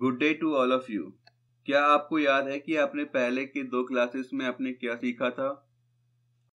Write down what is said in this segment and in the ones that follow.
Good day to all of you क्या आपको याद है कि आपने पहले के दो क्लासेस में आपने क्या सीखा था?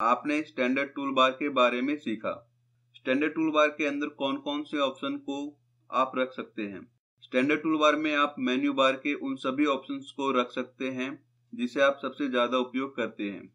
आपने स्टैंडर्ड टूल बार के बारे में सीखा। स्टैंडर्ड टूल बार के अंदर कौन कौन से ऑप्शन को आप रख सकते हैं? स्टैंडर्ड टूल बार में आप मेन्यू बार के उन सभी ऑप्शंस को रख सकते हैं, जिसे आप सबसे ज़्यादा उपयोग करते हैं,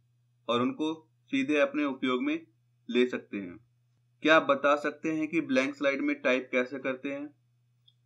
और उनको सीधे अपने उपयोग में ले सकते हैं। क्या आप बता सकते हैं कि ब्लैंक स्लाइड में टाइप कैसे करते हैं?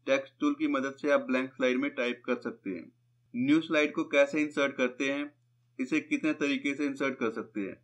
टेक्स्ट टूल की मदद से आप ब्लैंक स्लाइड में टाइप कर सकते हैं। न्यू स्लाइड को कैसे इंसर्ट करते हैं? इसे कितने तरीके से इंसर्ट कर सकते हैं?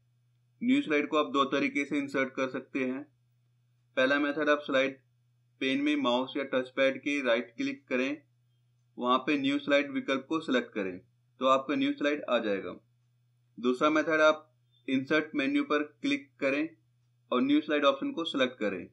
न्यू स्लाइड को आप दो तरीके से इंसर्ट कर सकते हैं। पहला मेथड आप स्लाइड पेन में माउस या टच पैड के राइट क्लिक करें। वहाँ पे न्यू स्लाइड विकल्प को सिलेक्ट करें तो आपका न्यू स्लाइड आ जाएगा। दूसरा मेथड आप इंसर्ट मेन्यू पर क्लिक करें और न्यू स्लाइड ऑप्शन को सिलेक्ट करें।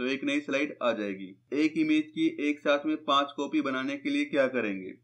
तो एक नई स्लाइड आ जाएगी। एक इमेज की एक साथ में पाँच कॉपी बनाने के लिए क्या करेंगे?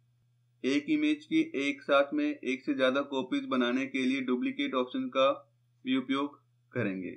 एक इमेज की एक साथ में एक से ज़्यादा कॉपीज बनाने के लिए डुप्लीकेट ऑप्शन का भी उपयोग करेंगे।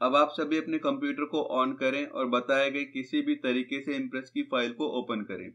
अब आप सभी अपने कंप्यूटर को ऑन करें और बताए गए किसी भी तरीके से इम्प्रेस की फ़ाइल को ओपन करें।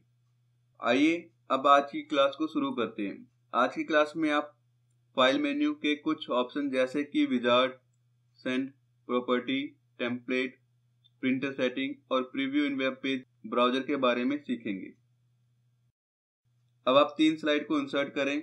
आइए अब आज की क्लास को शुरू करते हैं। आज की क्लास में आप फ़ाइल मेन्यू के कुछ ऑप्शन जैसे कि wizard send property template printer setting और preview in web page browser के बारे में सीखेंगे। अब आप तीन स्लाइड को इंसर्ट करें।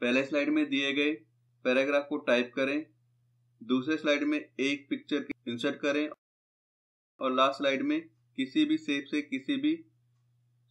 पहले स्लाइड में दिए गए पैराग्राफ को टाइप करें। दूसरे स्लाइड में एक पिक्चर इंसर्ट करें और लास्ट स्लाइड में किसी भी शेप से किसी भी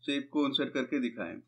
शेप को इंसर्ट करके दिखाएँ।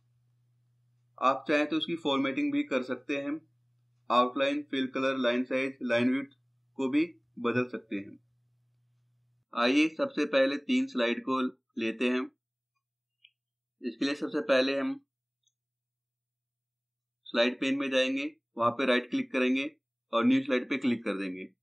आप चाहें तो उसकी फॉर्मेटिंग भी कर सकते हैं। Outline fill colour line size line width को भी बदल सकते हैं। आइए सबसे पहले तीन स्लाइड को लेते हैं। इसके लिए सबसे पहले हम स्लाइड पेन में जाएँगे, वहाँ पे राइट क्लिक करेंगे और न्यू स्लाइड पे क्लिक कर देंगे।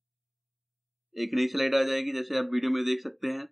एक नई स्लाइड आ जाएगी, जैसे आप वीडियो में देख सकते हैं।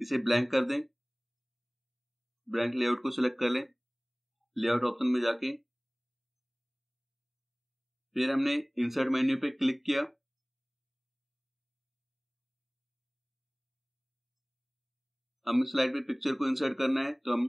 इसे ब्लैंक कर दें। ब्लैंक लेआउट को सिलेक्ट कर लें। लेआउट ऑप्शन में जाके। फिर हमने इंसर्ट मेन्यू पे क्लिक किया। हमें स्लाइड पे पिक्चर को इंसर्ट करना है तो हम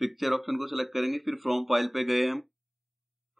पिक्चर ऑप्शन को सिलेक्ट करेंगे, फिर फ्रॉम फ़ाइल पे गए हम।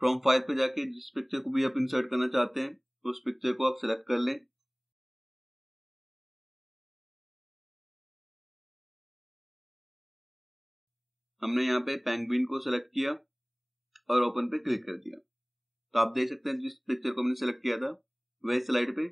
फ्रॉम फ़ाइल पे जाके जिस पिक्चर को भी आप इंसर्ट करना चाहते हैं तो उस पिक्चर को आप सिलेक्ट कर लें। हमने यहाँ पे पेंगुइन को सिलेक्ट किया और ओपन पे क्लिक कर दिया। तो आप देख सकते हैं जिस पिक्चर को हमने सिलेक्ट किया था, वह स्लाइड पे,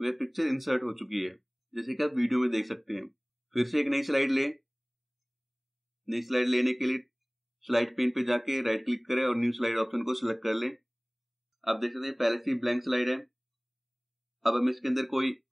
वह पिक्चर इंसर्ट हो चुकी है। जैसे कि आप वीडियो में देख सकते हैं। फिर से एक नई स्लाइड लें। नई स्लाइड लेने के लिए स्लाइड पेन पे जाके राइट क्लिक करें और न्यू स्लाइड ऑप्शन को सिलेक्ट कर लें। आप देख सकते हैं पहले से ब्लैंक स्लाइड है। अब हमें इसके अंदर कोई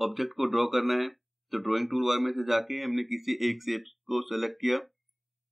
ऑब्जेक्ट को ड्रॉ करना है। तो ड्राइंग टूल बार में से जाके हमने किसी एक शेप को सेलेक्ट किया।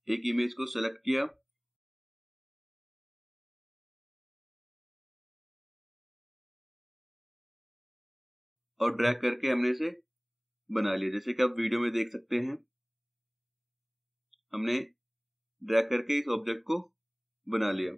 एक इमेज को सेलेक्ट किया। और ड्रैग करके हमने इसे बना लिया। जैसे कि आप वीडियो में देख सकते हैं, हमने ड्रैग करके इस ऑब्जेक्ट को बना लिया।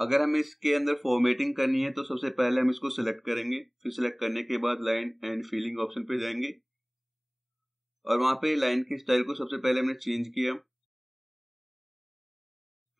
अगर हमें इसके अंदर फॉर्मेटिंग करनी है तो सबसे पहले हम इसको सिलेक्ट करेंगे। फिर सिलेक्ट करने के बाद लाइन एंड फीलिंग ऑप्शन पे जाएँगे। और वहाँ पे लाइन के स्टाइल को सबसे पहले हमने चेंज किया।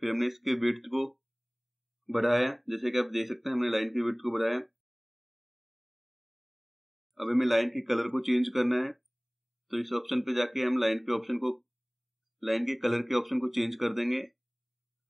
फिर हमने इसके विड्थ को बढ़ाया। जैसे कि आप देख सकते हैं, हमने लाइन की विड्थ को बढ़ाया। अब हमें लाइन के कलर को चेंज करना है। तो इस ऑप्शन पे जाके हम लाइन के ऑप्शन को लाइन के कलर के ऑप्शन को चेंज कर देंगे।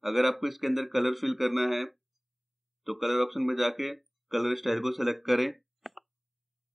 अगर आपको इसके अंदर कलर फिल करना है तो कलर ऑप्शन में जाके कलर स्टाइल को सिलेक्ट करें।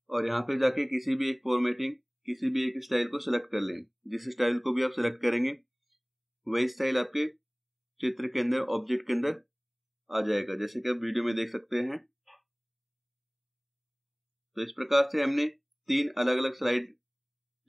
और यहाँ पे जाके किसी भी एक फॉर्मेटिंग किसी भी एक स्टाइल को सिलेक्ट कर लें। जिस स्टाइल को भी आप सिलेक्ट करेंगे, वही स्टाइल आपके चित्र के अंदर ऑब्जेक्ट के अंदर आ जाएगा। जैसे कि आप वीडियो में देख सकते हैं। तो इस प्रकार से हमने तीन अलग अलग स्लाइड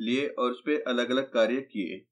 लिए और उस पर अलग अलग कार्य किए।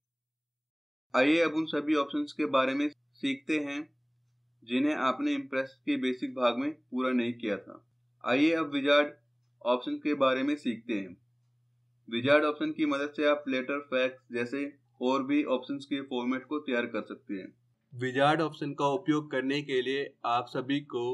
आइए अब उन सभी ऑप्शंस के बारे में सीखते हैं, जिन्हें आपने इम्प्रेस के बेसिक भाग में पूरा नहीं किया था। आइए अब विजार्ड ऑप्शन के बारे में सीखते हैं। विजार्ड ऑप्शन की मदद से आप लेटर फैक्स जैसे और भी ऑप्शंस के फॉर्मेट को तैयार कर सकते हैं। विजार्ड ऑप्शन का उपयोग करने के लिए आप सभी को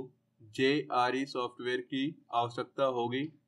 जे सॉफ्टवेयर की आवश्यकता होगी।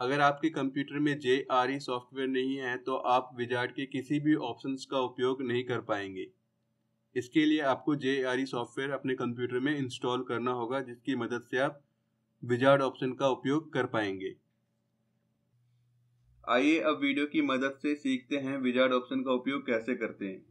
अगर आपके कंप्यूटर में जे आर ई सॉफ्टवेयर नहीं है तो आप विजार्ड के किसी भी ऑप्शंस का उपयोग नहीं कर पाएँगे। इसके लिए आपको जे आर ई सॉफ्टवेयर अपने कंप्यूटर में इंस्टॉल करना होगा, जिसकी मदद से आप विजार्ड ऑप्शन का उपयोग कर पाएँगे। आइए अब वीडियो की मदद से सीखते हैं विजार्ड ऑप्शन का उपयोग कैसे करते हैं।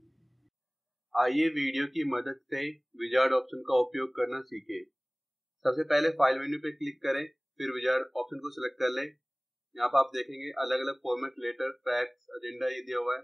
आइए वीडियो की मदद से विजार्ड ऑप्शन का उपयोग करना सीखें। सबसे पहले फ़ाइल मेन्यू पे क्लिक करें, फिर विजार्ड ऑप्शन को सिलेक्ट कर लें। यहाँ पर आप देखेंगे अलग अलग फॉर्मेट लेटर फैक्स एजेंडा ये दिया हुआ है।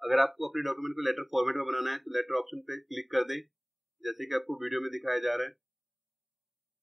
अगर आपको अपने डॉक्यूमेंट को लेटर फॉर्मेट में बनाना है तो लेटर ऑप्शन पे क्लिक कर दें, जैसे कि आपको वीडियो में दिखाया जा रहा है।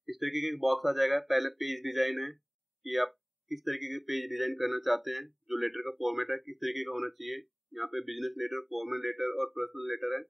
इस तरीके का बॉक्स आ जाएगा। पहले पेज डिज़ाइन है कि आप किस तरीके के पेज डिज़ाइन करना चाहते हैं, जो लेटर का फॉर्मेट है, किस तरीके का होना चाहिए। यहाँ पे बिज़नेस लेटर फॉर्मल लेटर और पर्सनल लेटर है।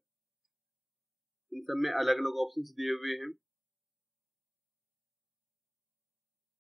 इन सब में अलग अलग ऑप्शन दिए हुए हैं।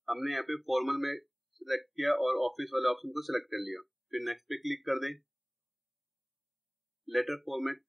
हमने यहाँ पे फॉर्मल में सिलेक्ट किया और ऑफ़िस वाले ऑप्शन को सिलेक्ट कर लिया। फिर नेक्स्ट पे क्लिक कर दें। लेटर फॉर्मेट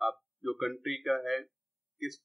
आप जो कंट्री का है, किस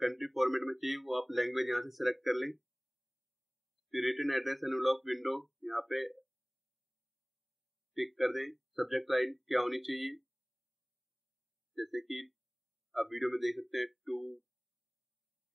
कंट्री फॉर्मेट में चाहिए, वो आप लैंग्वेज यहाँ से सिलेक्ट कर लें। फिर रिटर्न एड्रेस एनवलॉप विंडो यहाँ पे टिक कर दें। सब्जेक्ट लाइन क्या होनी चाहिए? जैसे कि आप वीडियो में देख सकते हैं टू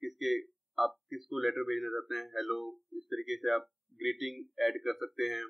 किसके, आप किसको लेटर भेजना चाहते हैं हेलो इस तरीके से आप ग्रीटिंग ऐड कर सकते हैं,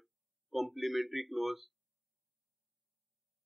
कॉम्प्लीमेंट्री क्लोज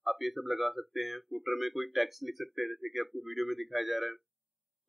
आप ये सब लगा सकते हैं। फुटर में कोई टेक्स्ट लिख सकते हैं, जैसे कि आपको वीडियो में दिखाया जा रहा है।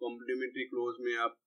कॉम्प्लीमेंट्री क्लोज में आप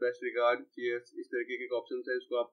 बेस्ट रिगार्ड चीयर्स, इस तरीके के ऑप्शन है, इसको आप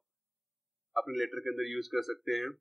अपने लेटर के अंदर यूज़ कर सकते हैं।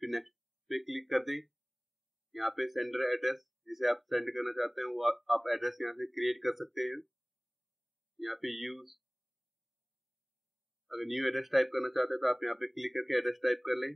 फिर नेक्स्ट पे क्लिक कर दें। यहाँ पे सेंडर एड्रेस, जिसे आप सेंड करना चाहते हैं, वो आप एड्रेस यहाँ से क्रिएट कर सकते हैं। यहाँ पे यूज़ अगर न्यू एड्रेस टाइप करना चाहते हैं तो आप यहाँ पे क्लिक करके एड्रेस टाइप कर लें।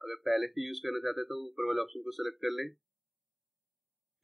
अगर पहले से यूज़ करना चाहते हैं तो ऊपर वाले ऑप्शन को सेलेक्ट कर लें।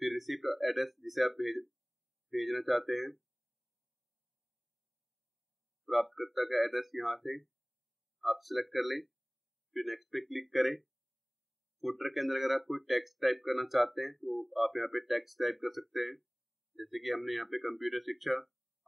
फिर रिसिप्ट एड्रेस जिसे आप भेज, भेजना चाहते हैं, प्राप्तकर्ता का एड्रेस यहाँ से आप सिलेक्ट कर लें। फिर नेक्स्ट पे क्लिक करें। फुटर के अंदर अगर आप कोई टेक्स्ट टाइप करना चाहते हैं तो आप यहाँ पे टेक्स्ट टाइप कर सकते हैं। जैसे कि हमने यहाँ पे कंप्यूटर शिक्षा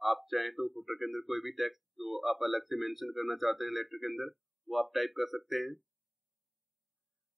आप चाहें तो फुटर के अंदर कोई भी टेक्स्ट जो आप अलग से मेंशन करना चाहते हैं लेटर के अंदर, वो आप टाइप कर सकते हैं।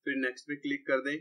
फिर नेक्स्ट पे क्लिक कर दें।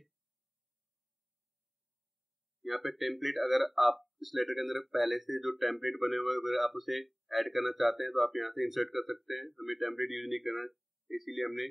यहाँ पे टेम्पलेट अगर आप इस लेटर के अंदर पहले से जो टेम्पलेट बने हुए अगर आप उसे ऐड करना चाहते हैं तो आप यहाँ से इंसर्ट कर सकते हैं। हमें टेम्पलेट यूज़ नहीं करना इसीलिए हमने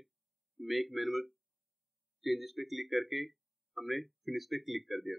मेक मैनुअल चेंजेस पे क्लिक करके हमने फिनिश पे क्लिक कर दिया।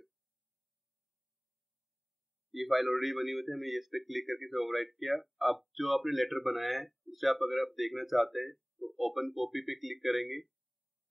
ये फ़ाइल ऑलरेडी बनी हुई थी, हमने इस पे क्लिक करके इसे ओवरराइट किया। अब जो आपने लेटर बनाया है, उसे आप अगर आप देखना चाहते हैं तो ओपन कॉपी पे क्लिक करेंगे।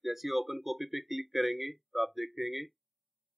जैसे ओपन कॉपी पे क्लिक करेंगे तो आप देखेंगे,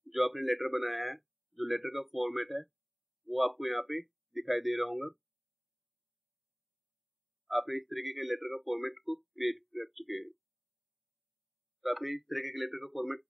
जो आपने लेटर बनाया है, जो लेटर का फॉर्मेट है, वो आपको यहाँ पे दिखाई दे रहा होगा। आपने इस तरीके के लेटर का फॉर्मेट को क्रिएट कर चुके हैं। तो आप इस तरीके के लेटर का फॉर्मेट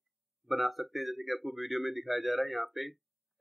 बना सकते हैं, जैसे कि आपको वीडियो में दिखाया जा रहा है, यहाँ पे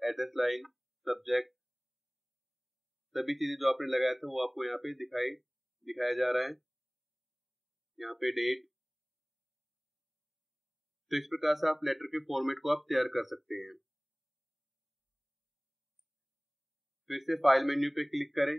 एड्रेस लाइन सब्जेक्ट सभी चीज़ें जो आपने लगाया था वो आपको यहाँ पे दिखाई, दिखाया जा रहा है। यहाँ पे डेट तो इस प्रकार से आप लेटर के फॉर्मेट को आप तैयार कर सकते हैं। फिर से फ़ाइल मेन्यू पे क्लिक करें।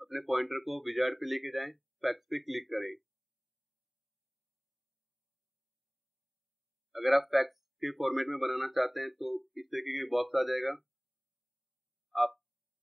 अपने पॉइंटर को विजार्ड पे लेके जाएँ फैक्स पे क्लिक करें। अगर आप फैक्स के फॉर्मेट में बनाना चाहते हैं तो इस तरीके के बॉक्स आ जाएगा।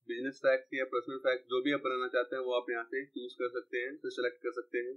बिज़नेस फैक्स या पर्सनल फैक्ट जो भी आप बनाना चाहते हैं, वो आप यहाँ से चूज़ कर सकते हैं तो सेलेक्ट कर सकते हैं।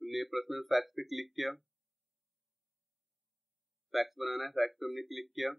हमने पर्सनल फैक्स पे क्लिक किया। फैक्स बनाना है फैक्स पे हमने क्लिक किया।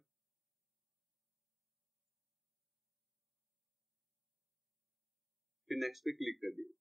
फिर नेक्स्ट पे क्लिक कर दिया।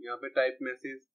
यहाँ पे टाइप मैसेज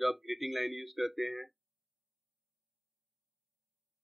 जो आप ग्रीटिंग लाइन यूज़ करते हैं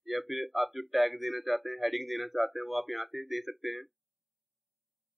या फिर आप जो टैग देना चाहते हैं हेडिंग देना चाहते हैं, वो आप यहाँ से दे सकते हैं।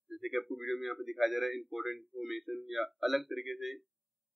जैसे कि आपको वीडियो में यहाँ पे दिखाया जा रहा है इंपॉर्टेंट इन्फॉर्मेशन या अलग तरीके से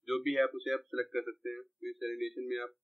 जो भी है आप उसे आप सेलेक्ट कर सकते हैं। फिर सेलिब्रेशन में आप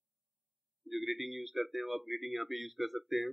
जो ग्रीटिंग यूज़ करते हैं, वो आप ग्रीटिंग यहाँ पे यूज़ कर सकते हैं।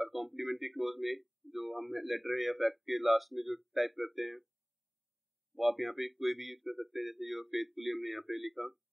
और कॉम्प्लीमेंट्री क्लोज में जो हम लेटर या फैक्ट के लास्ट में जो टाइप करते हैं, वो आप यहाँ पे कोई भी यूज़ कर सकते हैं, जैसे योर फेथफुली हमने यहाँ पे लिखा।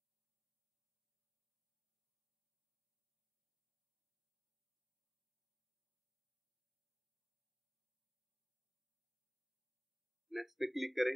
नेक्स्ट पे क्लिक करें।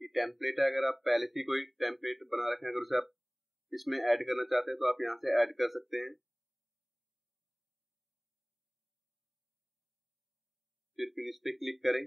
ये टेम्पलेट है, अगर आप पहले से कोई टेम्पलेट बना रखें, अगर उसे आप इसमें ऐड करना चाहते हैं तो आप यहाँ से ऐड कर सकते हैं। फिर फिनिश पे क्लिक करें।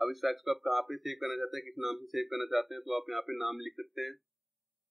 अब इस को आप कहाँ पे सेव करना चाहते हैं, किस नाम से सेव करना चाहते हैं तो आप यहाँ पे नाम लिख सकते हैं।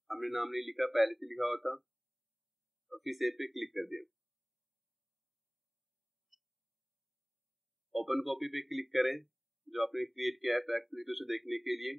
हमने नाम नहीं लिखा, पहले से लिखा हुआ था। और फिर सेव पे क्लिक कर दिया। ओपन कॉपी पे क्लिक करें, जो आपने क्रिएट किया है फैक्ट उसे देखने के लिए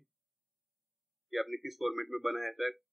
कि आपने किस फॉर्मेट में बना है फैक्ट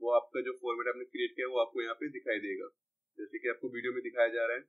वो आपका जो फॉर्मेट आपने क्रिएट किया है, वो आपको यहाँ पे दिखाई देगा। जैसे कि आपको वीडियो में दिखाया जा रहा है,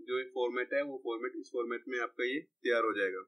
जो एक फॉर्मेट है, वो फॉर्मेट इस फॉर्मेट में आपका ये तैयार हो जाएगा।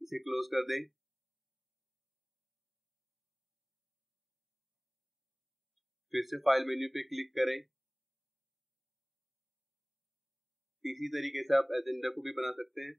इसे क्लोज कर दें। फिर से फ़ाइल मेन्यू पे क्लिक करें। इसी तरीके से आप एजेंडा को भी बना सकते हैं।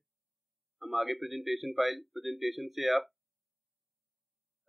हम आगे प्रेजेंटेशन फ़ाइल प्रेजेंटेशन से आप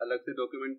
अलग से डॉक्यूमेंट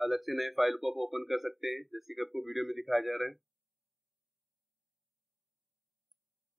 अलग से नए फ़ाइल को आप ओपन कर सकते हैं, जैसे कि आपको वीडियो में दिखाया जा रहा है।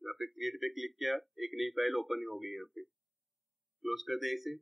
यहाँ पे क्रिएट पे क्लिक किया, एक नई फ़ाइल ओपन हो गई यहाँ पे। क्लोज कर दें इसे।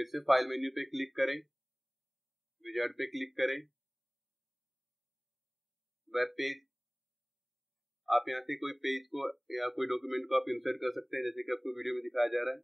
फिर से फ़ाइल मेन्यू पे क्लिक करें। विजार्ड पे क्लिक करें। वेब पेज आप यहाँ से कोई पेज को या कोई डॉक्यूमेंट को आप इंसर्ट कर सकते हैं, जैसे कि आपको वीडियो में दिखाया जा रहा है।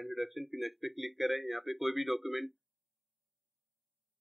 इंट्रोडक्शन फिर नेक्स्ट पे क्लिक करें। यहाँ पे कोई भी डॉक्यूमेंट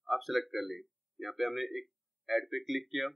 आप सेलेक्ट कर लें। यहाँ पे हमने एक एड पे क्लिक किया।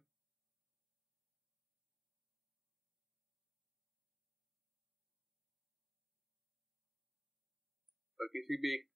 किसी भी एक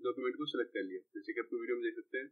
डॉक्यूमेंट को सिलेक्ट कर लिया। जैसे कि आपको वीडियो में देख सकते हैं।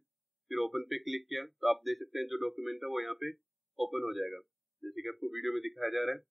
फिर ओपन पे क्लिक किया तो आप देख सकते हैं जो डॉक्यूमेंट है वो यहाँ पे ओपन हो जाएगा। जैसे कि आपको वीडियो में दिखाया जा रहा है।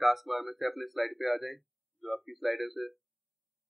टास्क बार में से अपने स्लाइड पे आ जाए। जो आपकी स्लाइड है उसे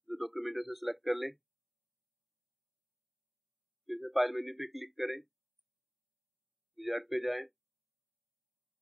जो डॉक्यूमेंट है उसे सेलेक्ट कर लें। फिर से फ़ाइल मेन्यू पे क्लिक करें। विजार्ट पे जाएँ।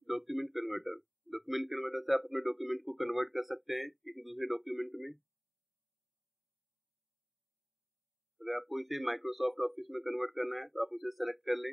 डॉक्यूमेंट कन्वर्टर डॉक्यूमेंट कन्वर्टर से आप अपने डॉक्यूमेंट को कन्वर्ट कर सकते हैं किसी दूसरे डॉक्यूमेंट में। अगर आपको इसे माइक्रोसॉफ्ट ऑफ़िस में कन्वर्ट करना है तो आप उसे सेलेक्ट कर लें।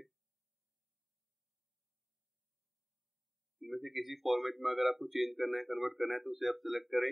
इनमें से किसी फॉर्मेट में अगर आपको चेंज करना है कन्वर्ट करना है तो उसे आप सिलेक्ट करें।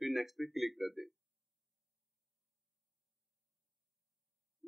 फिर नेक्स्ट पे क्लिक कर दें।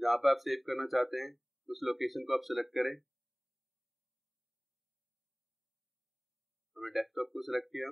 जहाँ पर आप सेव करना चाहते हैं, उस लोकेशन को आप सिलेक्ट करें। हमने डेस्कटॉप को सिलेक्ट किया।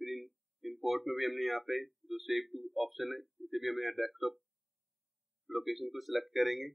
फिर इंपोर्ट में भी हमने यहाँ पे जो सेव टू ऑप्शन है, इसे भी हमें डेस्कटॉप लोकेशन को सिलेक्ट करेंगे।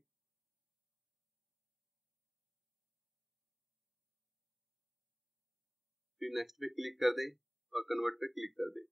फिर नेक्स्ट पे क्लिक कर दें और कन्वर्ट पे क्लिक कर दें।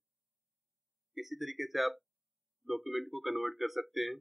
इसी तरीके से आप डॉक्यूमेंट को कन्वर्ट कर सकते हैं।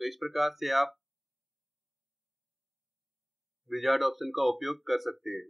तो इस प्रकार से आप विजार्ड ऑप्शन का उपयोग कर सकते हैं।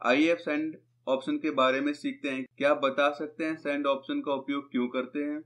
आइए सेंड ऑप्शन के बारे में सीखते हैं। क्या आप बता सकते हैं सेंड ऑप्शन का उपयोग क्यों करते हैं?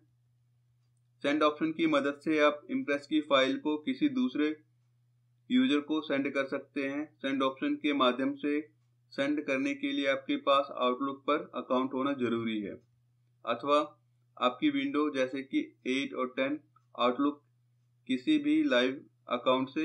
सेंड ऑप्शन की मदद से आप इम्प्रेस की फ़ाइल को किसी दूसरे यूज़र को सेंड कर सकते हैं। सेंड ऑप्शन के माध्यम से सेंड करने के लिए आपके पास आउटलुक पर अकाउंट होना ज़रूरी है। अथवा आपकी विंडो जैसे कि 8 और 10 आउटलुक किसी भी लाइव अकाउंट से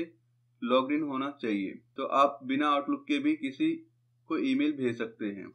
लॉग इन होना चाहिए। तो आप बिना आउटलुक के भी किसी को ईमेल भेज सकते हैं।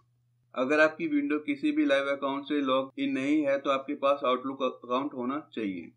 अगर आपकी विंडो किसी भी लाइव अकाउंट से लॉग इन नहीं है तो आपके पास आउटलुक अकाउंट होना चाहिए।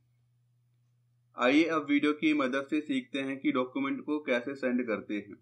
आइए अब वीडियो की मदद से सीखते हैं कि डॉक्यूमेंट को कैसे सेंड करते हैं।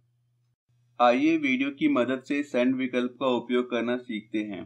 आइए वीडियो की मदद से सेंड विकल्प का उपयोग करना सीखते हैं।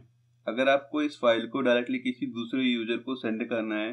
अगर आपको इस फ़ाइल को डायरेक्टली किसी दूसरे यूज़र को सेंड करना है,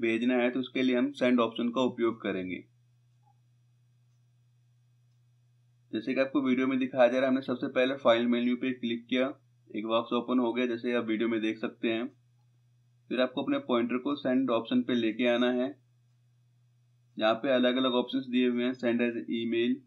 भेजना है तो उसके लिए हम सेंड ऑप्शन का उपयोग करेंगे। जैसे कि आपको वीडियो में दिखाया जा रहा है, हमने सबसे पहले फ़ाइल मेन्यू पे क्लिक किया। एक बॉक्स ओपन हो गया, जैसे आप वीडियो में देख सकते हैं। फिर आपको अपने पॉइंटर को सेंड ऑप्शन पे लेके आना है। यहाँ पे अलग अलग ऑप्शंस दिए हुए हैं send as email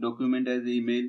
document as email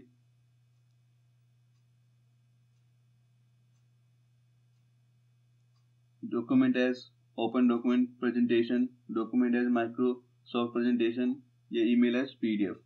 document as open document presentation document as microsoft presentation या email as pdf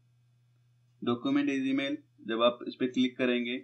document as email जब आप इस पर क्लिक करेंगे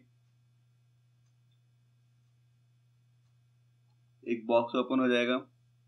एक बॉक्स ओपन हो जाएगा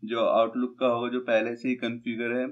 जो आउटलुक का होगा जो पहले से ही कन्फिगर है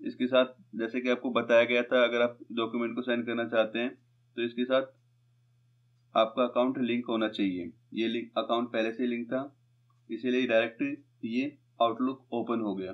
इसके साथ, जैसे कि आपको बताया गया था, अगर आप डॉक्यूमेंट को सेंड करना चाहते हैं तो इसके साथ आपका अकाउंट लिंक होना चाहिए। ये लिंक अकाउंट पहले से लिंक था, इसीलिए डायरेक्ट ये आउटलुक ओपन हो गया।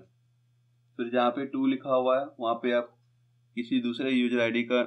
फिर जहाँ पे टू लिखा हुआ है, वहाँ पे आप किसी दूसरे यूज़र आईडी का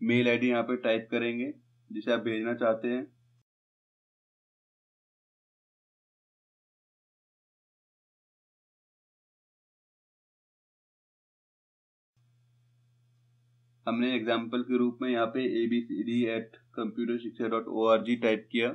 मेल आईडी यहाँ पे टाइप करेंगे, जिसे आप भेजना चाहते हैं। हमने एग्ज़ाम्पल के रूप में यहाँ पे A B C D at computer Shiksha dot O R G type किया।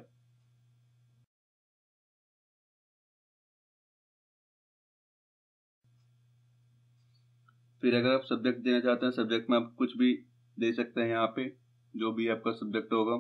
फिर अगर आप सब्जेक्ट देना चाहते हैं सब्जेक्ट में आप कुछ भी दे सकते हैं यहाँ पे, जो भी आपका सब्जेक्ट होगा।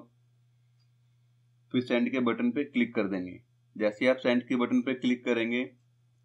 फिर सेंड के बटन पे क्लिक कर देंगे। जैसे आप सेंड के बटन पे क्लिक करेंगे,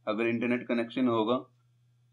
अगर इंटरनेट कनेक्शन होगा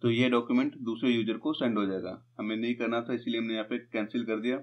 तो ये डॉक्यूमेंट दूसरे यूज़र को सेंड हो जाएगा। हमें नहीं करना था, इसलिए हमने यहाँ पे कैंसिल कर दिया।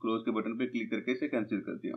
क्लोज के बटन पे क्लिक करके इसे कैंसिल कर दिया।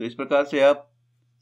तो इस प्रकार से आप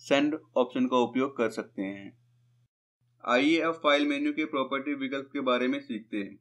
सेंड ऑप्शन का उपयोग कर सकते हैं। आइए अब फ़ाइल मेन्यू के प्रॉपर्टी विकल्प के बारे में सीखते हैं।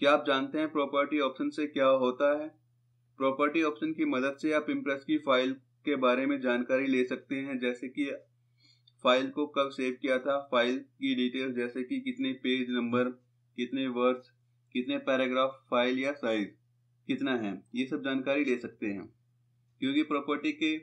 क्या आप जानते हैं प्रॉपर्टी ऑप्शन से क्या होता है? प्रॉपर्टी ऑप्शन की मदद से आप इम्प्रेस की फ़ाइल के बारे में जानकारी ले सकते हैं, जैसे कि फ़ाइल को कब सेव किया था, फ़ाइल की डिटेल्स जैसे कि कितने पेज नंबर, कितने वर्ड्स, कितने पैराग्राफ, फ़ाइल या साइज़, कितना है, ये सब जानकारी ले सकते हैं। क्योंकि प्रॉपर्टी के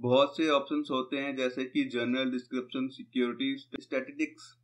बहुत से ऑप्शंस होते हैं, जैसे कि जर्नल डिस्क्रिप्शन सिक्योरिटी स्टैटिस्टिक्स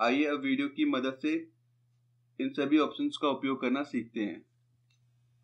आइए अब वीडियो की मदद से इन सभी ऑप्शंस का उपयोग करना सीखते हैं।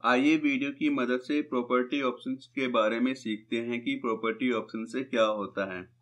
आइए वीडियो की मदद से प्रॉपर्टी ऑप्शंस के बारे में सीखते हैं कि प्रॉपर्टी ऑप्शन से क्या होता है।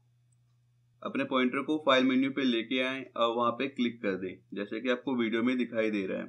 अपने पॉइंटर को फ़ाइल मेन्यू पे लेके आए और वहाँ पे क्लिक कर दें, जैसे कि आपको वीडियो में दिखाई दे रहा है।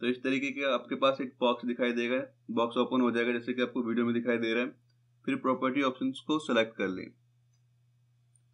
तो इस तरीके के आपके पास एक बॉक्स दिखाई देगा। बॉक्स ओपन हो जाएगा, जैसे कि आपको वीडियो में दिखाई दे रहा है। फिर प्रॉपर्टी ऑप्शन को सिलेक्ट कर लें।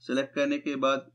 सेलेक्ट करने के बाद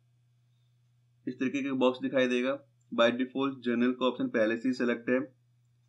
इस तरीके का बॉक्स दिखाई देगा। बाय डिफ़ॉल्ट जर्नल का ऑप्शन पहले से ही सिलेक्ट है।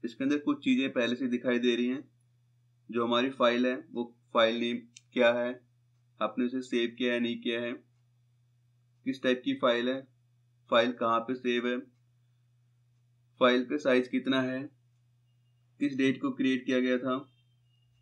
इसके अंदर कुछ चीज़ें पहले से दिखाई दे रही हैं। जो हमारी फ़ाइल है, वो फ़ाइल नेम क्या है आपने उसे सेव किया है, नहीं किया है? किस टाइप की फ़ाइल है? फ़ाइल कहाँ पे सेव है? फ़ाइल का साइज़ कितना है? किस डेट को क्रिएट किया गया था?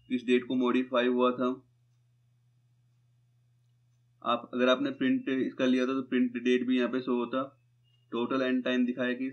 किस डेट को मॉडिफाई हुआ था? आप, अगर आपने प्रिंट इसका लिया था तो प्रिंट डेट भी यहाँ पे शो होता। टोटल एंड टाइम दिखाया कि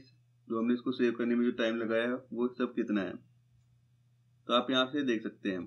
जो हमने इसको सेव करने में जो टाइम लगाया है, वो सब कितना है? तो आप यहाँ से देख सकते हैं।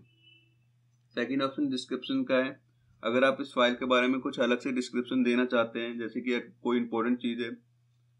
सेकंड ऑप्शन डिस्क्रिप्शन का है। अगर आप इस फ़ाइल के बारे में कुछ अलग से डिस्क्रिप्शन देना चाहते हैं, जैसे कि कोई इंपॉर्टेंट चीज़ है,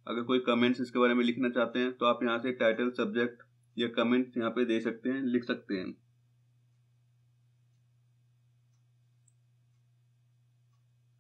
अगर कोई कमेंट्स इसके बारे में लिखना चाहते हैं तो आप यहाँ से टाइटल सब्जेक्ट या कमेंट्स यहाँ पे दे सकते हैं, लिख सकते हैं।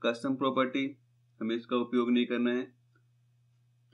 कस्टम प्रॉपर्टी हमें इसका उपयोग नहीं करना है।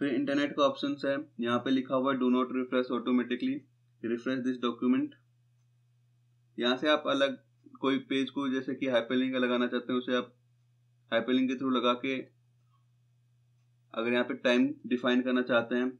फिर इंटरनेट का ऑप्शन है, यहाँ पे लिखा हुआ do not refresh automatically refresh this document यहाँ से आप अलग कोई पेज को जैसे कि हाइपरलिंक लगाना चाहते हैं उसे आप हाइपरलिंक के थ्रू लगा के अगर यहाँ पे टाइम डिफाइन करना चाहते हैं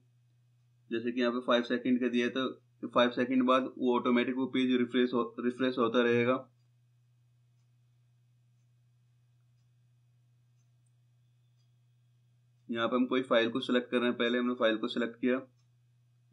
जैसे कि यहाँ पे फाइव सेकंड का दिया तो फाइव सेकंड बाद वो ऑटोमेटिक वो पेज रिफ्रेश हो, रिफ्रेश होता रहेगा। यहाँ पे हम कोई फ़ाइल को सिलेक्ट कर रहे हैं पहले हमने फ़ाइल को सिलेक्ट किया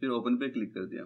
फिर ओपन पे क्लिक कर दिया।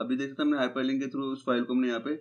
अभी देख सकते हमने हाइपरलिंक के थ्रू उस फ़ाइल को हमने यहाँ पे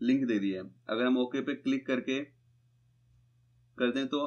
लिंक दे दिया है। अगर हम ओके पे क्लिक करके कर दें तो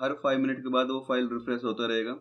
हर फाइव मिनट के बाद वो फ़ाइल रिफ्रेश होता रहेगा।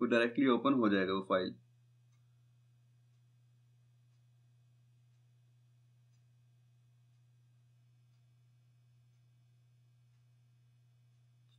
वो डायरेक्टली ओपन हो जाएगा वो फ़ाइल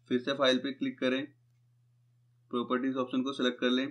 फिर से फ़ाइल पे क्लिक करें। प्रॉपर्टीज़ ऑप्शन को सिलेक्ट कर लें।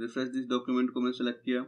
रिफ्रेश दिस डॉक्यूमेंट को मैंने सेलेक्ट किया।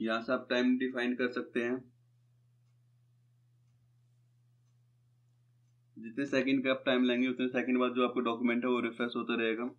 यहाँ से आप टाइम डिफाइन कर सकते हैं। जितने सेकंड का आप टाइम लेंगे, उतने सेकंड बाद जो आपका डॉक्यूमेंट है, वो रिफ्रेश होता रहेगा।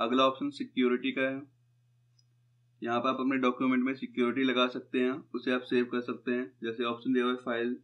अगला ऑप्शन सिक्योरिटी का है। यहाँ पर आप अपने डॉक्यूमेंट में सिक्योरिटी लगा सकते हैं, उसे आप सेव कर सकते हैं। जैसे ऑप्शन दिया हुआ है file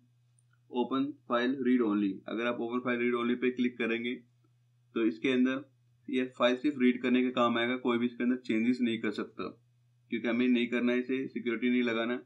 open file read only. अगर आप ओपन फ़ाइल रीड ओनली पे क्लिक करेंगे तो इसके अंदर ये फ़ाइल सिर्फ़ रीड करने के काम आएगा, कोई भी इसके अंदर चेंजेस नहीं कर सकता। क्योंकि हमें नहीं करना है इसे, सिक्योरिटी नहीं लगाना।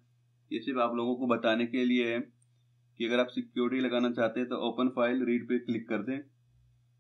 ये सिर्फ़ आप लोगों को बताने के लिए है कि अगर आप सिक्योरिटी लगाना चाहते हैं तो ओपन फ़ाइल रीड पे क्लिक कर दें,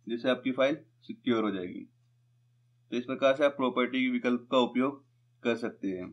जिससे आपकी फ़ाइल सिक्योर हो जाएगी। तो इस प्रकार से आप प्रॉपर्टी विकल्प का उपयोग कर सकते हैं।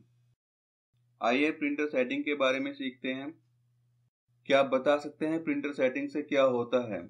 आइए प्रिंटर सेटिंग के बारे में सीखते हैं। क्या आप बता सकते हैं प्रिंटर सेटिंग से क्या होता है।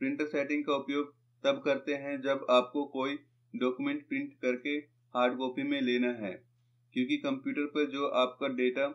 प्रिंटर सेटिंग का उपयोग तब करते हैं जब आपको कोई डॉक्यूमेंट प्रिंट करके हार्ड कॉपी में लेना है, क्योंकि कंप्यूटर पर जो आपका डेटा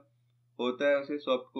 होता है, उसे सॉफ्ट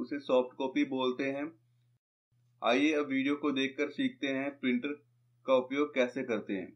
उसे सॉफ्ट कॉपी बोलते हैं। आइए अब वीडियो को देखकर सीखते हैं प्रिंटर का उपयोग कैसे करते हैं।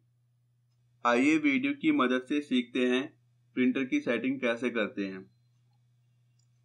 आइए वीडियो की मदद से सीखते हैं प्रिंटर की सेटिंग कैसे करते हैं।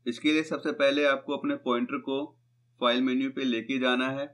इसके लिए सबसे पहले आपको अपने पॉइंटर को फ़ाइल मेन्यू पे लेके जाना है।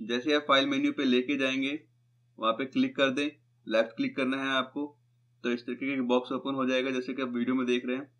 जैसे आप फ़ाइल मेन्यू पे लेके जाएँगे, वहाँ पे क्लिक कर दें। लेफ़्ट क्लिक करना है आपको तो इस तरीके का बॉक्स ओपन हो जाएगा, जैसे कि आप वीडियो में देख रहे हैं।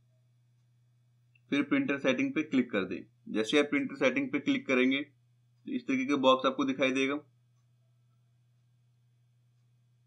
फिर प्रिंटर सेटिंग पे क्लिक कर दें। जैसे आप प्रिंटर सेटिंग पे क्लिक करेंगे तो इस तरीके का बॉक्स आपको दिखाई देगा।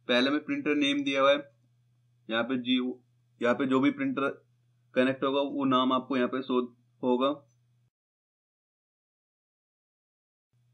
पहले में प्रिंटर नेम दिया हुआ है। यहाँ पे जी यहाँ पे जो भी प्रिंटर कनेक्ट होगा, वो नाम आपको यहाँ पे शो होगा।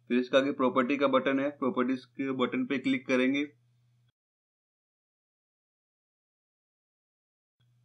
फिर इसका आगे प्रॉपर्टी का बटन है प्रॉपर्टीज़ के बटन पे क्लिक करेंगे।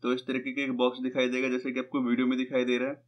तो इस तरीके के एक बॉक्स दिखाई देगा, जैसे कि आपको वीडियो में दिखाई दे रहा है।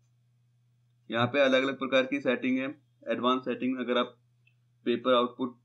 यहाँ पे अलग अलग प्रकार की सेटिंग है एडवांस सेटिंग अगर आप पेपर आउटपुट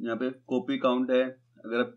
यहाँ पे कॉपी काउंट है, अगर आप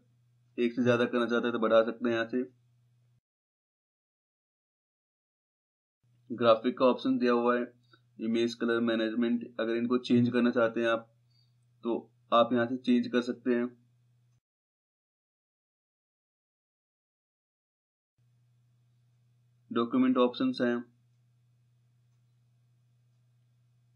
एक से ज़्यादा करना चाहते हैं तो बढ़ा सकते हैं यहाँ से। ग्राफिक का ऑप्शन दिया हुआ है इमेज कलर मैनेजमेंट अगर इनको चेंज करना चाहते हैं आप तो आप यहाँ से चेंज कर सकते हैं। डॉक्यूमेंट ऑप्शंस हैं।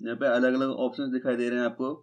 यहाँ पे अलग अलग ऑप्शंस दिखाई दे रहे हैं आपको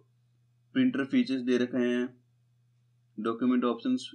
प्रिंटर फीचर्स दे रखे हैं। डॉक्यूमेंट ऑप्शंस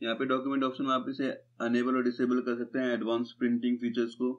यहाँ पे डॉक्यूमेंट ऑप्शन आप इसे अनेबल और डिसेबल कर सकते हैं एडवांस प्रिंटिंग फीचर्स को।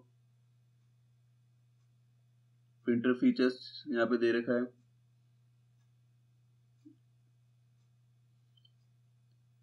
प्रिंटर फीचर्स यहाँ पे दे रखा है।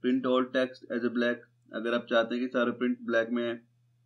Print all text as a black अगर आप चाहते हैं कि सारा प्रिंट ब्लैक में है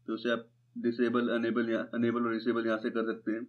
तो उसे आप डिसेबल अनेबल अनेबल और डिसेबल यहाँ से कर सकते हैं।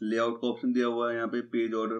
लेआउट का ऑप्शन दिया हुआ है यहाँ पे पेज ऑर्डर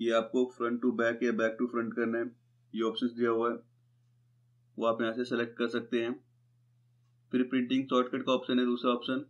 कि आपको फ्रंट टू बैक या बैक टू फ्रंट करना है। ये ऑप्शन दिया हुआ है। वो आप यहाँ से सेलेक्ट कर सकते हैं। फिर प्रिंटिंग शॉर्टकट का ऑप्शन है दूसरा ऑप्शन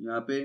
यहाँ पे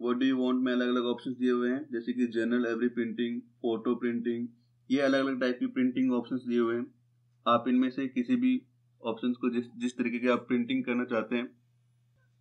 वो डू यू वांट में अलग अलग ऑप्शन दिए हुए हैं, जैसे कि general every printing photo printing ये अलग अलग टाइप की प्रिंटिंग ऑप्शंस दिए हुए हैं। आप इनमें से किसी भी ऑप्शंस को जिस जिस तरीके की आप प्रिंटिंग करना चाहते हैं।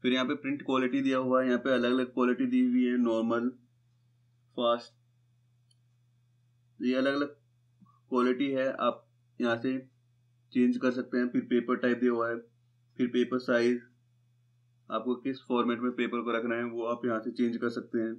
फिर यहाँ पे प्रिंट क्वालिटी दिया हुआ है, यहाँ पे अलग अलग क्वालिटी दी हुई है नॉर्मल फास्ट ये अलग अलग क्वालिटी है, आप यहाँ से चेंज कर सकते हैं, फिर पेपर टाइप दिया हुआ है, फिर पेपर साइज़ आपको किस फॉर्मेट में पेपर को रखना है, वो आप यहाँ से चेंज कर सकते हैं।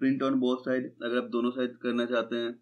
प्रिंट ऑन बोथ साइड अगर आप दोनों साइड करना चाहते हैं,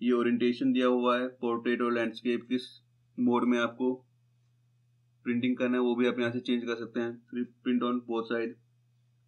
ये ओरिएंटेशन दिया हुआ है पोर्ट्रेट और लैंडस्केप किस मोड में आपको प्रिंटिंग करना है, वो भी आप यहाँ से चेंज कर सकते हैं। फिर प्रिंट ऑन बोथ साइड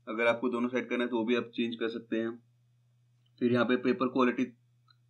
अगर आपको दोनों साइड करना है तो वो भी आप चेंज कर सकते हैं। फिर यहाँ पे पेपर क्वालिटी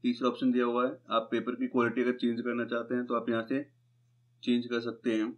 तीसरा ऑप्शन दिया हुआ है। आप पेपर की क्वालिटी अगर चेंज करना चाहते हैं तो आप यहाँ से चेंज कर सकते हैं।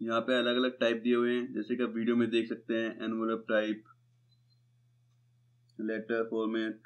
यहाँ पे अलग अलग टाइप दिए हुए हैं, जैसे कि आप वीडियो में देख सकते हैं एनवलप टाइप लेटर फॉर्मेट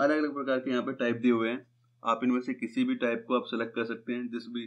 अलग अलग प्रकार के यहाँ पे टाइप दिए हुए हैं। आप इनमें से किसी भी टाइप को आप सेलेक्ट कर सकते हैं, जिस भी,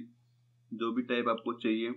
जो भी टाइप आपको चाहिए।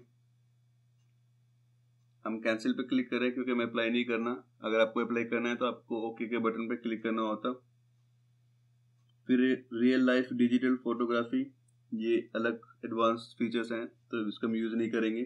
हम कैंसिल पे क्लिक करें क्योंकि हमें अप्लाई नहीं करना। अगर आपको अप्लाई करना है तो आपको ओके के बटन पे क्लिक करना होता। फिर रियल लाइफ डिजिटल फोटोग्राफी ये अलग एडवांस फीचर्स हैं तो इसका हम यूज़ नहीं करेंगे।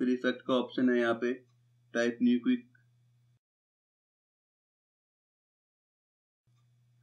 फिर इफ़ेक्ट का ऑप्शन है यहाँ पे type new quick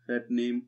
set name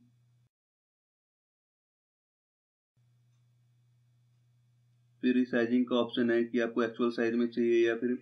फिर रिसाइजिंग का ऑप्शन है कि आपको एक्चुअल साइज़ में चाहिए या फिर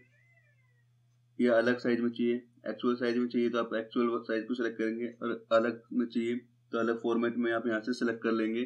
या अलग साइज़ में चाहिए। एक्चुअल साइज़ में चाहिए तो आप एक्चुअल साइज़ को सिलेक्ट करेंगे और अलग में चाहिए तो अलग फॉर्मेट में आप यहाँ से सिलेक्ट कर लेंगे।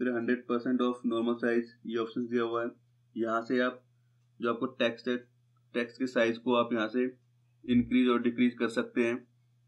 फिर hundred percent of normal size ये ऑप्शन दिया हुआ है। यहाँ से आप जो आपको टेक्स्ट है टेक्स्ट के साइज़ को आप यहाँ से इंक्रीज और डिक्रीज कर सकते हैं।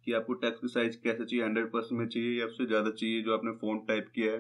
कि आपको टेक्स्ट की साइज़ कैसे चाहिए हंड्रेड परसेंट में चाहिए या उससे ज़्यादा चाहिए, जो आपने फ़ोन टाइप किया है,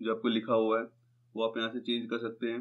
जो आपको लिखा हुआ है, वो आप यहाँ से चेंज कर सकते हैं।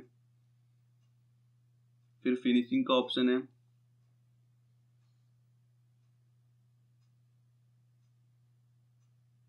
फिर फिनिशिंग का ऑप्शन है।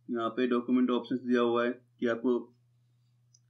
यहाँ पे डॉक्यूमेंट ऑप्शन दिया हुआ है कि आपको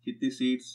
कितनी सीट्स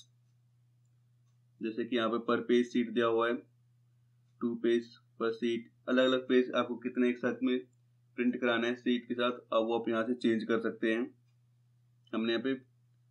जैसे कि यहाँ पे पर पेज सीट दिया हुआ है टू पेज पर सीट अलग अलग पेज आपको कितने एक साथ में प्रिंट कराना है सीट के साथ, अब वो आप यहाँ से चेंज कर सकते हैं। हमने यहाँ पे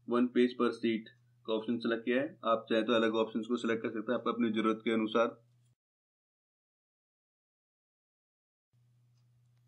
वन पेज पर सीट का ऑप्शन सेलेक्ट किया है। आप चाहे तो अलग ऑप्शन को सिलेक्ट कर सकते हैं आप अपनी ज़रूरत के अनुसार।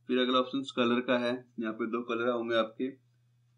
फिर अगला ऑप्शन कलर का है। यहाँ पे दो कलर होंगे आपके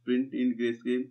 प्रिंट इन ग्रे स्केल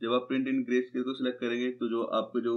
जब आप प्रिंट इन ग्रे स्केल को सिलेक्ट करेंगे तो जो आपको जो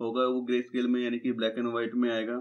होगा वो ग्रे स्केल में, यानी कि ब्लैक एंड व्हाइट में आएगा।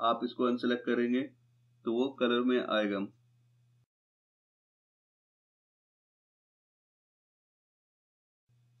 आप इसको अनसेलेक्ट करेंगे तो वो कलर में आएगा।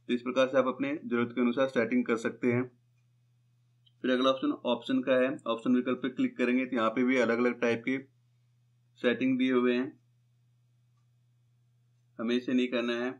तो इस प्रकार से आप अपने ज़रूरत के अनुसार सेटिंग कर सकते हैं। फिर अगला ऑप्शन ऑप्शन का है। ऑप्शन विकल्प पे क्लिक करेंगे तो यहाँ पे भी अलग अलग टाइप के सेटिंग दिए हुए हैं। हमें इसे नहीं करना है।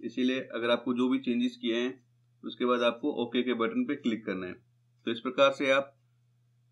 इसीलिए अगर आपको जो भी चेंजेस किए हैं, उसके बाद आपको ओके के बटन पे क्लिक करना है। तो इस प्रकार से आप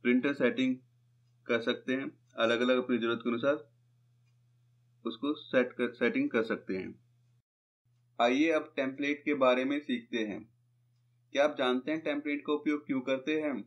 प्रिंटर सेटिंग कर सकते हैं अलग अलग अपनी ज़रूरत के अनुसार उसको सेट कर सेटिंग कर सकते हैं। आइए अब टेम्पलेट के बारे में सीखते हैं। क्या आप जानते हैं टेम्पलेट का उपयोग क्यों करते हैं?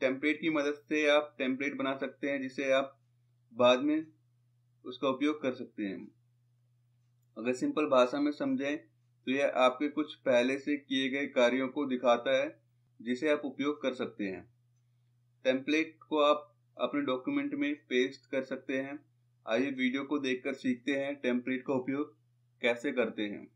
टेम्पलेट की मदद से आप टेम्पलेट बना सकते हैं, जिसे आप बाद में उसका उपयोग कर सकते हैं। अगर सिंपल भाषा में समझें तो यह आपके कुछ पहले से किए गए कार्यों को दिखाता है, जिसे आप उपयोग कर सकते हैं। टेम्पलेट को आप अपने डॉक्यूमेंट में पेस्ट कर सकते हैं। आइए वीडियो को देखकर सीखते हैं टेम्पलेट का उपयोग कैसे करते हैं।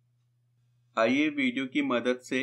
आइए वीडियो की मदद से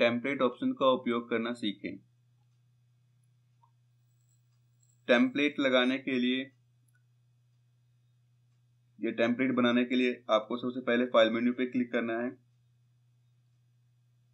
टेम्पलेट ऑप्शन का उपयोग करना सीखें। टेम्पलेट लगाने के लिए, ये टेम्पलेट बनाने के लिए आपको सबसे पहले फ़ाइल मेन्यू पे क्लिक करना है।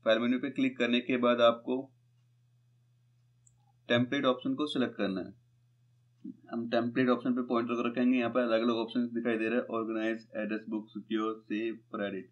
फ़ाइल मेन्यू पे क्लिक करने के बाद आपको टेम्पलेट ऑप्शन को सिलेक्ट करना है। हम टेम्पलेट ऑप्शन पे पॉइंटर रखेंगे, यहाँ पर अलग अलग ऑप्शन दिखाई दे रहे हैं organise address book secure save और एडिट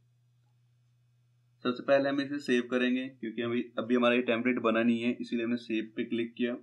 सबसे पहले हम इसे सेव करेंगे, क्योंकि अभी अभी हमारा ये टेम्पलेट बना नहीं है, इसीलिए हमने सेव पे क्लिक किया।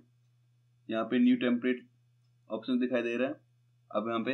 यहाँ पे न्यू टेम्पलेट ऑप्शन दिखाई दे रहा है। अब यहाँ पे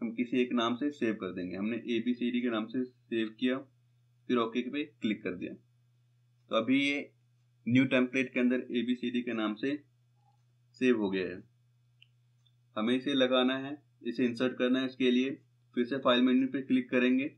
हम किसी एक नाम से सेव कर देंगे। हमने ए बी सी डी के नाम से सेव किया, फिर ओके पे क्लिक कर दिया। तो अभी ये न्यू टेम्पलेट के अंदर ए बी सी डी के नाम से सेव हो गया है। हमें इसे लगाना है, इसे इंसर्ट करना है इसके लिए। फिर से फ़ाइल मेन्यू पे क्लिक करेंगे।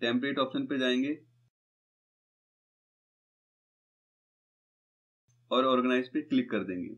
टेम्पलेट ऑप्शन पे जाएँगे। और ऑर्गेनाइज पे क्लिक कर देंगे।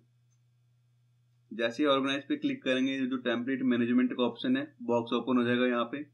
जैसे ही ऑर्गेनाइज पे क्लिक करेंगे जो टेम्पलेट मैनेजमेंट का ऑप्शन है बॉक्स ओपन हो जाएगा यहाँ पे।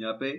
यहाँ पे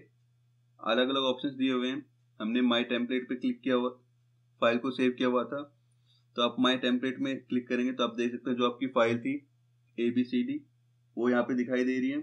अलग अलग ऑप्शंस दिए हुए हैं। हमने माई टेम्पलेट पे क्लिक किया हुआ फ़ाइल को सेव किया हुआ था। तो आप माई टेम्पलेट में क्लिक करेंगे तो आप देख सकते हैं जो आपकी फ़ाइल थी ए बी सी डी वो यहाँ पे दिखाई दे रही है।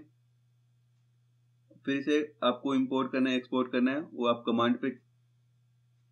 फिर इसे आपको इंपोर्ट करना है एक्सपोर्ट करना है, वो आप कमांड पे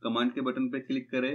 कमांड के बटन पे क्लिक करें।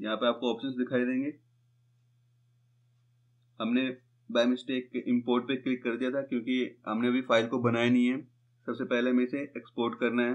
यहाँ पे आपको ऑप्शंस दिखाई देंगे। हमने बाय मिस्टेक इंपोर्ट पे क्लिक कर दिया था क्योंकि हमने अभी फ़ाइल को बनाया नहीं है। सबसे पहले हमें इसे एक्सपोर्ट करना है।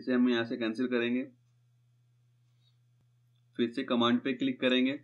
इसे हम यहाँ से कैंसिल करेंगे। फिर से कमांड पे क्लिक करेंगे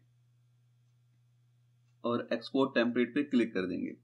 और एक्सपोर्ट टेम्पलेट पे क्लिक कर देंगे।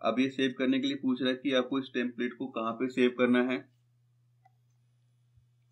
अब ये सेव करने के लिए पूछ रहा है कि आपको इस टेम्पलेट को कहाँ पे सेव करना है।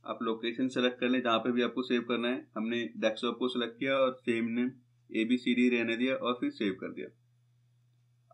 आप लोकेशन सेलेक्ट कर लें जहाँ पे भी आपको सेव करना है। हमने डेस्कटॉप को सिलेक्ट किया और same name A B C D रहने दिया और फिर सेव कर दिया।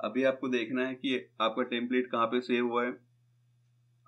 अभी आपको देखना है कि आपका टेम्पलेट कहाँ पे सेव हुआ है।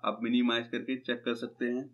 आप मिनिमाइज करके चेक कर सकते हैं।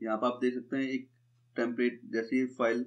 यहाँ पर आप देख सकते हैं एक टेम्पलेट जैसी फ़ाइल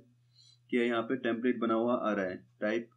कि यहाँ पे टेम्पलेट बना हुआ आ रहा है। टाइप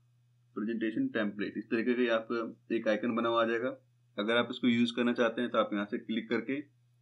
प्रेजेंटेशन टेम्पलेट इस तरीके का आपका एक आइकन बना हुआ आ जाएगा। अगर आप इसको यूज़ करना चाहते हैं तो आप यहाँ से क्लिक करके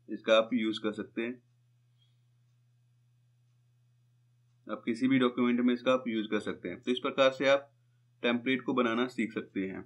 इसका आप यूज़ कर सकते हैं। आप किसी भी डॉक्यूमेंट में इसका आप यूज़ कर सकते हैं। तो इस प्रकार से आप टेम्पलेट को बनाना सीख सकते हैं।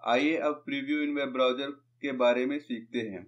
आइए अब प्रीव्यू इन वेब ब्राउज़र के बारे में सीखते हैं।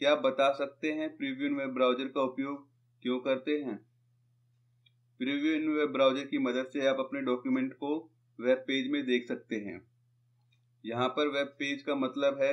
क्या आप बता सकते हैं प्रीव्यू इन वेब ब्राउज़र का उपयोग क्यों करते हैं? प्रीव्यू इन वेब ब्राउज़र की मदद से आप अपने डॉक्यूमेंट को वेब पेज में देख सकते हैं। यहाँ पर वेब पेज का मतलब है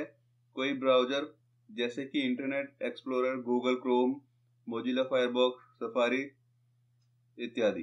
कोई ब्राउज़र जैसे कि Internet Explorer Google Chrome Mozilla Firefox Safari इत्यादि।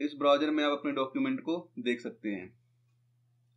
इस ब्राउज़र में आप अपने डॉक्यूमेंट को देख सकते हैं।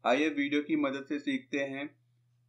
आइए वीडियो की मदद से सीखते हैं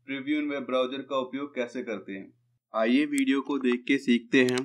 प्रिव्यू इन वेब ब्राउज़र का उपयोग कैसे करते हैं। आइए वीडियो को देख के सीखते हैं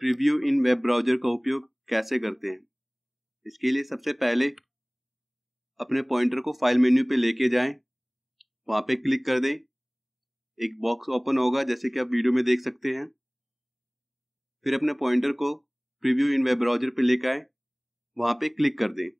प्रिव्यू इन वेब ब्राउज़र का उपयोग कैसे करते हैं। इसके लिए सबसे पहले अपने पॉइंटर को फ़ाइल मेन्यू पे लेके जाएँ। वहाँ पे क्लिक कर दें। एक बॉक्स ओपन होगा, जैसे कि आप वीडियो में देख सकते हैं। फिर अपने पॉइंटर को प्रीव्यू इन वेब ब्राउज़र पर लेकर आए। वहाँ पे क्लिक कर दें।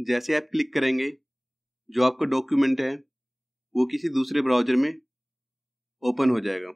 जैसे आप क्लिक करेंगे, जो आपका डॉक्यूमेंट है, वो किसी दूसरे ब्राउज़र में ओपन हो जाएगा।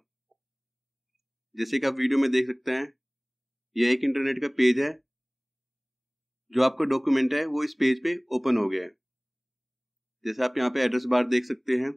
जैसे कि आप वीडियो में देख सकते हैं, यह एक इंटरनेट का पेज है। जो आपका डॉक्यूमेंट है, वो इस पेज पे ओपन हो गया है। जैसे आप यहाँ पे एड्रेस बार देख सकते हैं।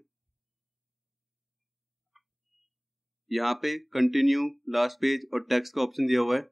यहाँ पे कंटिन्यू लास्ट पेज और टेक्स्ट का ऑप्शन दिया हुआ है।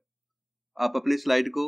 आप अपने स्लाइड को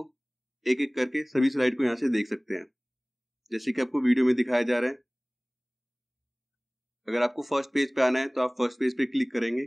एक एक करके सभी स्लाइड को यहाँ से देख सकते हैं। जैसे कि आपको वीडियो में दिखाया जा रहा है। अगर आपको फ़र्स्ट पेज पे आना है तो आप फ़र्स्ट पेज पे क्लिक करेंगे।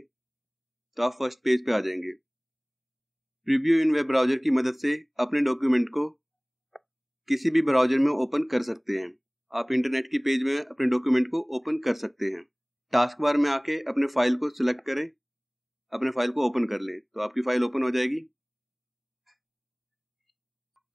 तो आप फ़र्स्ट पेज पे आ जाएँगे। प्रीव्यू इन वेब ब्राउज़र की मदद से अपने डॉक्यूमेंट को किसी भी ब्राउज़र में ओपन कर सकते हैं। आप इंटरनेट की पेज में अपने डॉक्यूमेंट को ओपन कर सकते हैं। टास्क बार में आके अपने फ़ाइल को सिलेक्ट करें। अपने फ़ाइल को ओपन कर लें तो आपकी फ़ाइल ओपन हो जाएगी।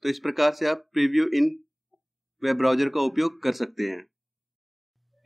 तो इस प्रकार से आप प्रीव्यू इन वेब ब्राउज़र का उपयोग कर सकते हैं।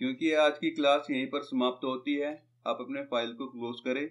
क्योंकि आज की क्लास यहीं पर समाप्त होती है, आप अपने फ़ाइल को क्लोज करें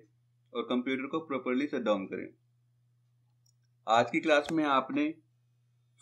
और कंप्यूटर को प्रॉपरली शट डाउन करें। आज की क्लास में आपने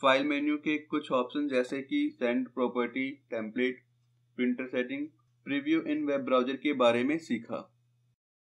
फ़ाइल मेन्यू के कुछ ऑप्शन जैसे कि send property, template, printer setting, preview in web browser के बारे में सीखा।